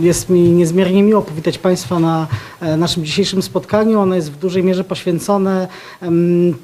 Jest mi niezmiernie miło powitać Państwa na e, naszym dzisiejszym spotkaniu. Ono jest w dużej mierze poświęcone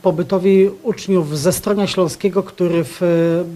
pobytowi uczniów ze Stronia Śląskiego, który w,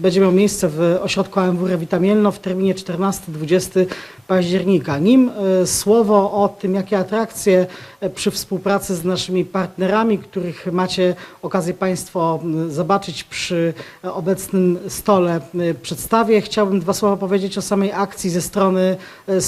będzie miał miejsce w ośrodku AMW Rewita Mielno w terminie 14-20 października. Nim e, słowo o tym, jakie atrakcje e, przy współpracy z naszymi partnerami, których macie okazję Państwo zobaczyć przy obecnym stole przedstawię, chciałbym dwa słowa powiedzieć o samej akcji ze strony e,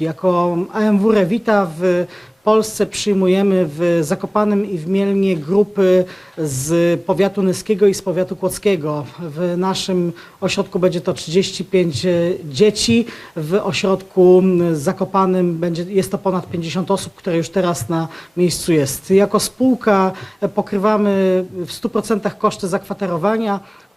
Jako AMW Rewita w Polsce przyjmujemy w Zakopanem i w Mielnie grupy z powiatu nyskiego i z powiatu kłodzkiego. W naszym ośrodku będzie to 35 dzieci. W ośrodku Zakopanym będzie, jest to ponad 50 osób, które już teraz na miejscu jest. Jako spółka pokrywamy w 100% koszty zakwaterowania.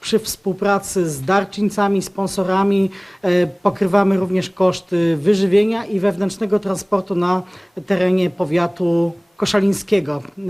Przy współpracy z darczyńcami, sponsorami e, pokrywamy również koszty wyżywienia i wewnętrznego transportu na terenie powiatu koszalińskiego. E,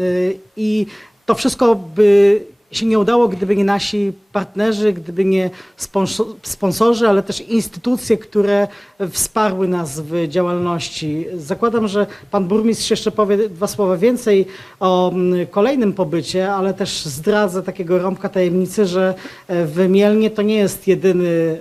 I to wszystko by się nie udało, gdyby nie nasi partnerzy, gdyby nie sponsor- sponsorzy, ale też instytucje, które wsparły nas w działalności. Zakładam, że pan burmistrz jeszcze powie dwa słowa więcej o mm, kolejnym pobycie, ale też zdradzę takiego rąbka tajemnicy, że e, w Mielnie to nie jest jedyny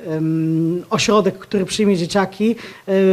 ośrodek, który przyjmie dzieciaki. E,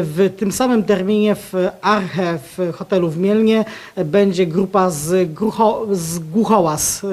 W tym samym terminie w Arche w hotelu w Mielnie e, będzie grupa z, Grucho, z Głuchołaz.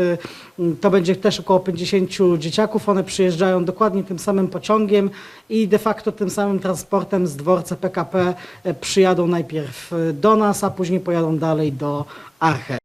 E, to będzie też około 50 dzieciaków. One przyjeżdżają dokładnie tym samym pociągiem i de facto tym samym transportem z dworca PKP e, przyjadą najpierw e, do nas, a później pojadą dalej do Arche.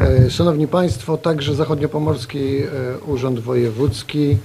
E, Szanowni Państwo, także Zachodniopomorski Urząd Wojewódzki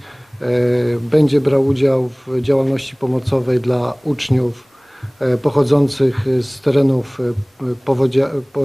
będzie brał udział w działalności pomocowej dla uczniów pochodzących z terenów powodzia, po,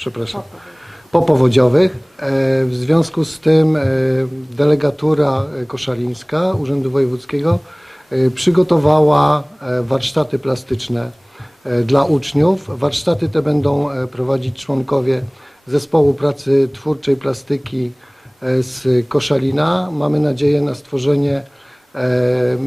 przepraszam, popowodziowych. E, W związku z tym e, delegatura e, koszalińska Urzędu Wojewódzkiego przygotowała warsztaty plastyczne dla uczniów. Warsztaty te będą prowadzić członkowie Zespołu Pracy Twórczej Plastyki z Koszalina. Mamy nadzieję na stworzenie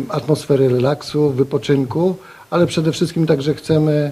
atmosfery relaksu, wypoczynku, ale przede wszystkim także chcemy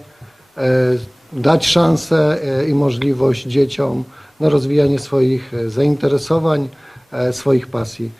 dać szansę e, i możliwość dzieciom na rozwijanie swoich e, zainteresowań, e, swoich pasji.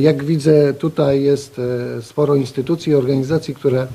Jak widzę, tutaj jest sporo instytucji i organizacji, które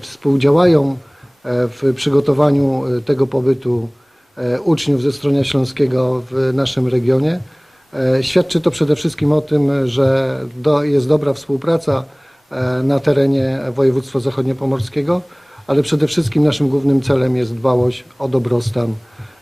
współdziałają w przygotowaniu tego pobytu uczniów ze Stronia Śląskiego w naszym regionie. Świadczy to przede wszystkim o tym, że do, jest dobra współpraca na terenie województwa zachodniopomorskiego, ale przede wszystkim naszym głównym celem jest dbałość o dobrostan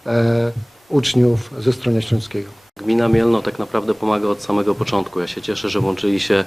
e, uczniów ze Stronia Śląskiego. Gmina Mielno tak naprawdę pomaga od samego początku. Ja się cieszę, że łączyli się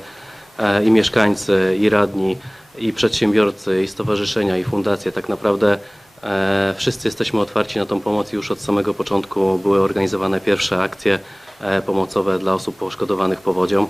e, i mieszkańcy, i radni, i przedsiębiorcy, i stowarzyszenia, i fundacje. Tak naprawdę e, wszyscy jesteśmy otwarci na tą pomoc i już od samego początku były organizowane pierwsze akcje e, pomocowe dla osób poszkodowanych powodzią.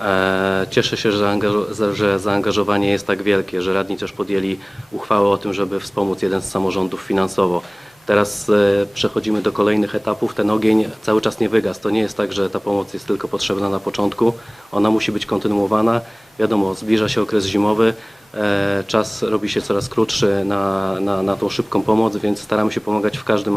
E, Cieszę się, że, zaangażo- za- że zaangażowanie jest tak wielkie, że radni też podjęli uchwałę o tym, żeby wspomóc jeden z samorządów finansowo. Teraz e, przechodzimy do kolejnych etapów. Ten ogień cały czas nie wygasł. To nie jest tak, że ta pomoc jest tylko potrzebna na początku. Ona musi być kontynuowana. Wiadomo, zbliża się okres zimowy. e, Czas robi się coraz krótszy na, na, na tą szybką pomoc, więc staramy się pomagać w każdym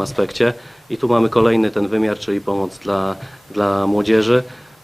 aspekcie. I tu mamy kolejny ten wymiar, czyli pomoc dla, dla młodzieży.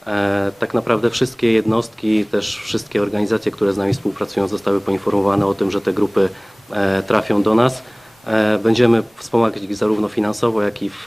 E, Tak naprawdę wszystkie jednostki, też wszystkie organizacje, które z nami współpracują, zostały poinformowane o tym, że te grupy e, trafią do nas. E, Będziemy wspomagać ich zarówno finansowo, jak i w,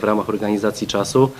w ramach organizacji czasu.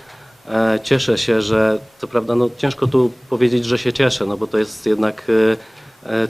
Cieszę się, że co prawda no, ciężko tu powiedzieć, że się cieszę, no bo to jest jednak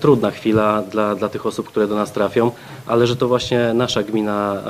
trudna chwila dla, dla tych osób, które do nas trafią, ale że to właśnie nasza gmina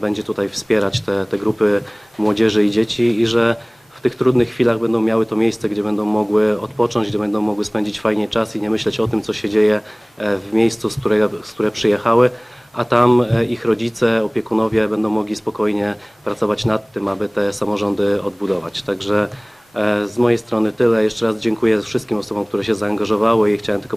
będzie tutaj wspierać te, te grupy młodzieży i dzieci i że w tych trudnych chwilach będą miały to miejsce, gdzie będą mogły odpocząć, gdzie będą mogły spędzić fajnie czas i nie myśleć o tym, co się dzieje e, w miejscu, z którego, z które przyjechały, a tam e, ich rodzice, opiekunowie będą mogli spokojnie pracować nad tym, aby te samorządy odbudować. Także e, z mojej strony tyle. Jeszcze raz dziękuję wszystkim osobom, które się zaangażowały i chciałem tylko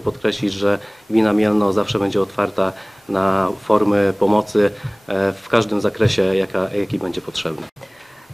podkreślić, że gmina Mielno zawsze będzie otwarta na formy pomocy w każdym zakresie, jaka, jaki będzie potrzebny.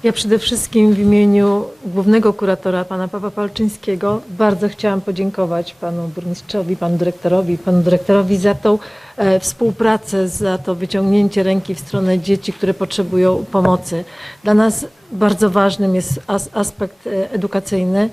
Ja przede wszystkim w imieniu głównego kuratora, pana Pawła Palczyńskiego, bardzo chciałam podziękować panu burmistrzowi, panu dyrektorowi, panu dyrektorowi za tą e, współpracę, za to wyciągnięcie ręki w stronę dzieci, które potrzebują pomocy. Dla nas bardzo ważnym jest as, aspekt e, edukacyjny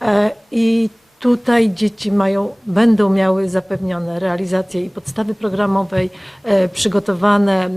e, i Tutaj dzieci mają, będą miały zapewnione realizację i podstawy programowej, e, przygotowane e,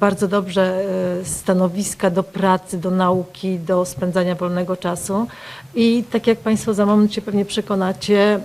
bardzo dobrze e, stanowiska do pracy, do nauki, do spędzania wolnego czasu. I tak jak Państwo za moment się pewnie przekonacie,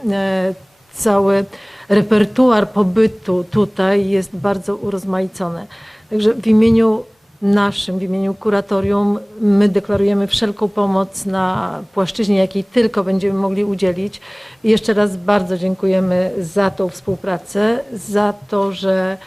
cały repertuar pobytu tutaj jest bardzo urozmaicony. Także w imieniu naszym, w imieniu kuratorium, my deklarujemy wszelką pomoc na płaszczyźnie, jakiej tylko będziemy mogli udzielić. I jeszcze raz bardzo dziękujemy za tą współpracę, za to, że,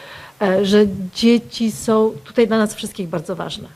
e, że dzieci są tutaj dla nas wszystkich bardzo ważne.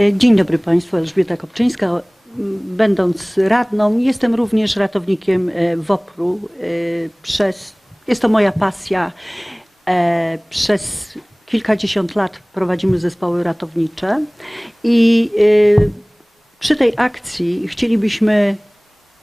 E, Dzień dobry Państwu, Elżbieta Kopczyńska. Będąc radną, jestem również ratownikiem e, WOPR-u. Przez, jest to moja pasja. Przez kilkadziesiąt lat prowadzimy zespoły ratownicze i e, przy tej akcji chcielibyśmy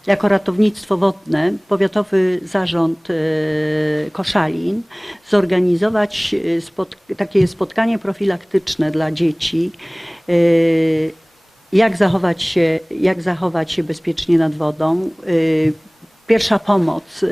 jako ratownictwo wodne, powiatowy zarząd e, Koszalin, zorganizować spot, takie spotkanie profilaktyczne dla dzieci, jak zachować się, jak zachować się bezpiecznie nad wodą. Pierwsza pomoc e,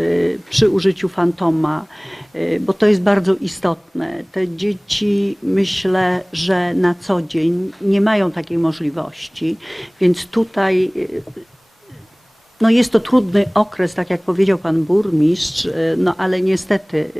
przy użyciu fantoma, e, bo to jest bardzo istotne. Te dzieci myślę, że na co dzień nie mają takiej możliwości, więc tutaj e, no jest to trudny okres, tak jak powiedział pan burmistrz, no ale niestety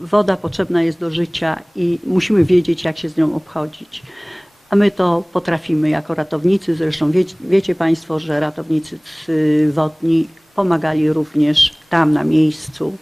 woda potrzebna jest do życia i musimy wiedzieć, jak się z nią obchodzić. A my to potrafimy jako ratownicy. Zresztą wiecie, Państwo, że ratownicy y, wodni pomagali również tam na miejscu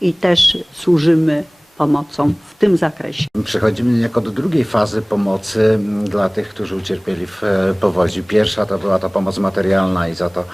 i też służymy pomocą w tym zakresie. Przechodzimy niejako do drugiej fazy pomocy dla tych, którzy ucierpieli w e, powodzi. Pierwsza to była ta pomoc materialna i za to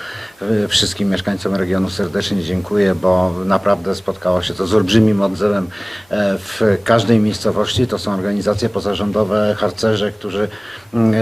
e, wszystkim mieszkańcom regionu serdecznie dziękuję, bo naprawdę spotkało się to z olbrzymim odzewem e, w każdej miejscowości. To są organizacje pozarządowe, harcerze, którzy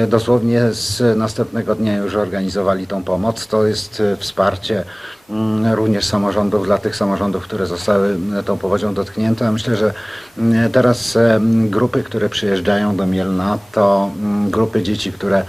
dosłownie z następnego dnia już organizowali tą pomoc. To jest e, wsparcie mm, również samorządów, dla tych samorządów, które zostały m, tą powodzią dotknięte. Myślę, że mm, teraz grupy, które przyjeżdżają do Mielna, to mm, grupy dzieci, które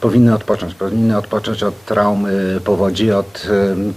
powinny odpocząć. Powinny odpocząć od traumy powodzi, od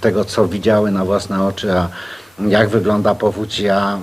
tego, co widziały na własne oczy, a jak wygląda powódź. Ja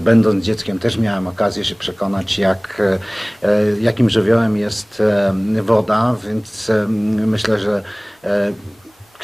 będąc dzieckiem też miałem okazję się przekonać, jak, e, jakim żywiołem jest e, woda, więc e, myślę, że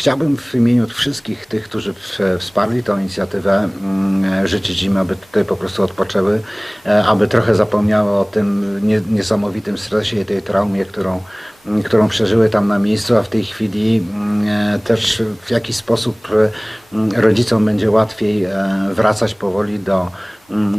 Chciałbym w imieniu wszystkich tych, którzy wsparli tę inicjatywę, mm, życzyć im, aby tutaj po prostu odpoczęły, e, aby trochę zapomniały o tym nie- niesamowitym stresie i tej traumie, którą, mm, którą przeżyły tam na miejscu, a w tej chwili mm, e, też w jakiś sposób e, rodzicom będzie łatwiej wracać powoli do,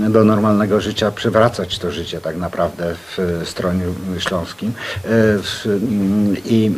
do normalnego życia, przywracać to życie tak naprawdę w Stroniu Śląskim. I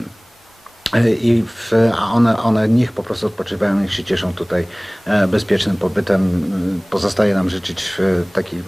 i w, a one, one niech po prostu odpoczywają, niech się cieszą tutaj e, bezpiecznym pobytem. Mm, Pozostaje nam życzyć e, takiej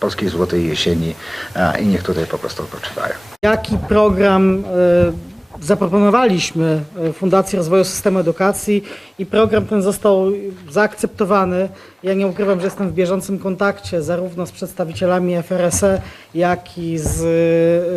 polskiej złotej jesieni e, i niech tutaj po prostu odpoczywają. Jaki program e, zaproponowaliśmy e, Fundacji Rozwoju Systemu Edukacji i program ten został zaakceptowany. Ja nie ukrywam, że jestem w bieżącym kontakcie zarówno z przedstawicielami FRSE, jak i z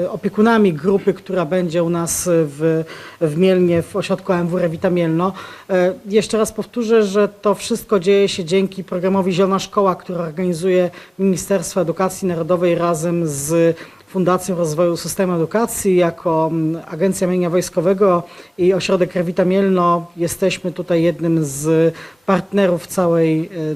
e, opiekunami grupy, która będzie u nas w, w Mielnie, w ośrodku AMW Rewita Mielno. E, Jeszcze raz powtórzę, że to wszystko dzieje się dzięki programowi Zielona Szkoła, który organizuje Ministerstwo Edukacji Narodowej razem z Fundacją Rozwoju Systemu Edukacji, jako mm, Agencja Mienia Wojskowego i Ośrodek Rewita Mielno jesteśmy tutaj jednym z partnerów całej, e,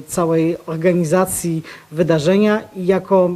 całej organizacji wydarzenia. I jako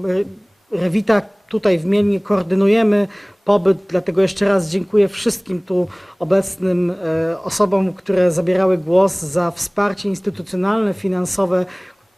Rewita tutaj w Mielnie koordynujemy pobyt, dlatego jeszcze raz dziękuję wszystkim tu obecnym e, osobom, które zabierały głos za wsparcie instytucjonalne, finansowe,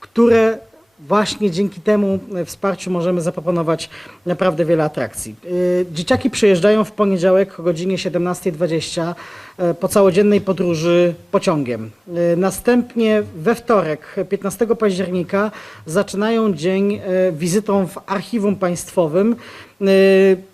które właśnie dzięki temu e, wsparciu możemy zaproponować naprawdę wiele atrakcji. Y, Dzieciaki przyjeżdżają w poniedziałek o godzinie 17.20 e, po całodziennej podróży pociągiem. Następnie we wtorek, 15 października, zaczynają dzień e, wizytą w Archiwum Państwowym,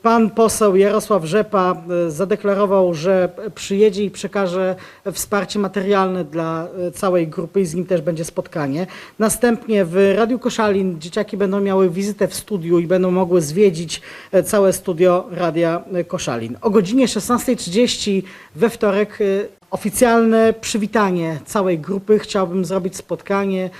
Pan poseł Jarosław Rzepa y, zadeklarował, że przyjedzie i przekaże wsparcie materialne dla y, całej grupy i z nim też będzie spotkanie. Następnie w Radiu Koszalin dzieciaki będą miały wizytę w studiu i będą mogły zwiedzić całe studio Radia Koszalin. O godzinie 16.30 we wtorek y, oficjalne przywitanie całej grupy. Chciałbym zrobić spotkanie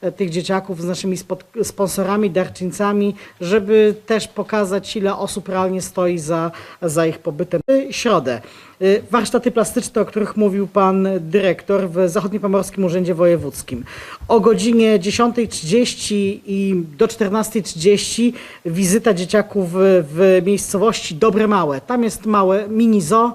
e, tych dzieciaków z naszymi sponsorami, darczyńcami, żeby też pokazać, ile osób realnie stoi za, za ich pobytem. Środę y, warsztaty plastyczne, o których mówił pan dyrektor w Zachodniopomorskim Urzędzie Wojewódzkim. O godzinie 10.30 i do 14.30 wizyta dzieciaków w, miejscowości Dobre Małe. Tam jest małe mini zoo e,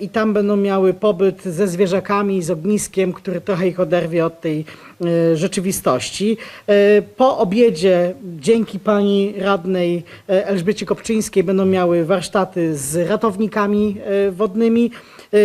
i tam będą miały pobyt ze zwierzakami, z ogniskiem, który trochę ich oderwie od tej e, rzeczywistości. E, Po obiedzie dzięki pani radnej e, Elżbiecie Kopczyńskiej będą miały warsztaty z ratownikami wodnymi.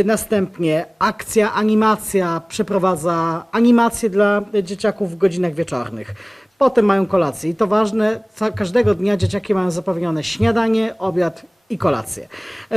Następnie akcja, animacja przeprowadza animacje dla dzieciaków w godzinach wieczornych. Potem mają kolację i to ważne, każdego dnia dzieciaki mają zapewnione śniadanie, obiad i kolację. E,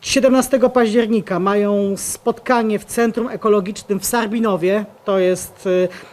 17 października mają spotkanie w Centrum Ekologicznym w Sarbinowie. To jest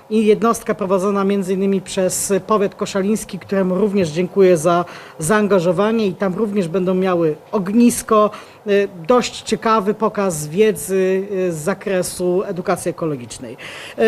e, jednostka prowadzona innymi przez powiat koszaliński, któremu również dziękuję za zaangażowanie i tam również będą miały ognisko, e, dość ciekawy pokaz wiedzy e, z zakresu edukacji ekologicznej. E,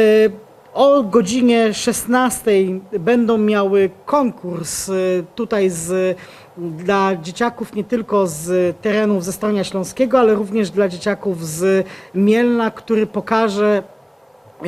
o godzinie 16 będą miały konkurs tutaj z, dla dzieciaków nie tylko z terenów ze Stronia Śląskiego, ale również dla dzieciaków z Mielna, który pokaże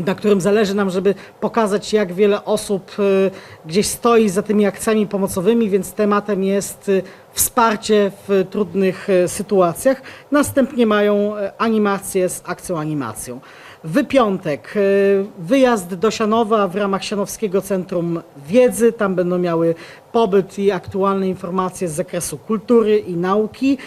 na którym zależy nam, żeby pokazać, jak wiele osób y, gdzieś stoi za tymi akcjami pomocowymi, więc tematem jest y, wsparcie w trudnych y, sytuacjach. Następnie mają animację z akcją animacją. W piątek y, wyjazd do Sianowa w ramach Sianowskiego Centrum Wiedzy. Tam będą miały pobyt i aktualne informacje z zakresu kultury i nauki.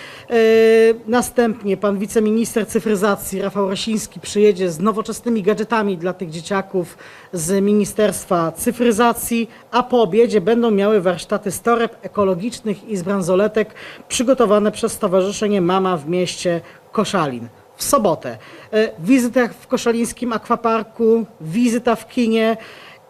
Y, Następnie pan wiceminister cyfryzacji Rafał Rasiński przyjedzie z nowoczesnymi gadżetami dla tych dzieciaków z Ministerstwa Cyfryzacji, a po obiedzie będą miały warsztaty z toreb ekologicznych i z bransoletek przygotowane przez Stowarzyszenie Mama w mieście Koszalin w sobotę. E, Wizyta w koszalińskim akwaparku, wizyta w kinie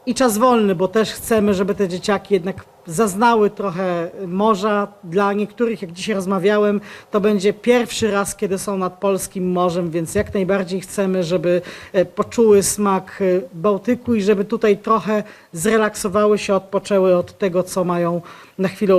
i czas wolny, bo też chcemy, żeby te dzieciaki jednak zaznały trochę morza. Dla niektórych, jak dzisiaj rozmawiałem, to będzie pierwszy raz, kiedy są nad polskim morzem, więc jak najbardziej chcemy, żeby e, poczuły smak e, Bałtyku i żeby tutaj trochę zrelaksowały się, odpoczęły od tego, co mają na chwilę,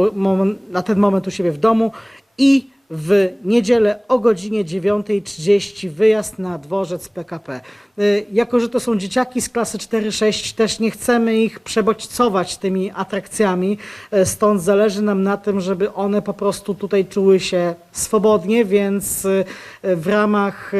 na ten moment u siebie w domu i w niedzielę o godzinie 9.30 wyjazd na dworzec PKP. Y, Jako, że to są dzieciaki z klasy 4-6, też nie chcemy ich przebodźcować tymi atrakcjami, y, stąd zależy nam na tym, żeby one po prostu tutaj czuły się swobodnie, więc y, w ramach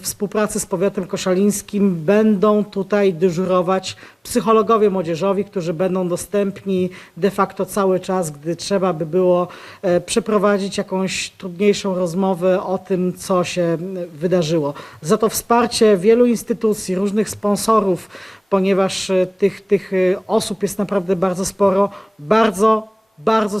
współpracy z powiatem koszalińskim będą tutaj dyżurować psychologowie młodzieżowi, którzy będą dostępni de facto cały czas, gdy trzeba by było e, przeprowadzić jakąś trudniejszą rozmowę o tym, co się wydarzyło. Za to wsparcie wielu instytucji, różnych sponsorów, ponieważ e, tych, tych e, osób jest naprawdę bardzo sporo, bardzo bardzo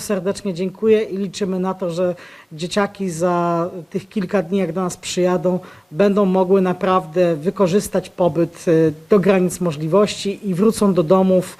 serdecznie dziękuję i liczymy na to, że dzieciaki za tych kilka dni, jak do nas przyjadą, będą mogły naprawdę wykorzystać pobyt e, do granic możliwości i wrócą do domów.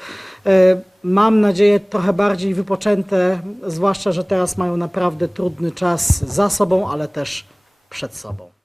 Mam nadzieję trochę bardziej wypoczęte, zwłaszcza, że teraz mają naprawdę trudny czas za sobą, ale też przed sobą.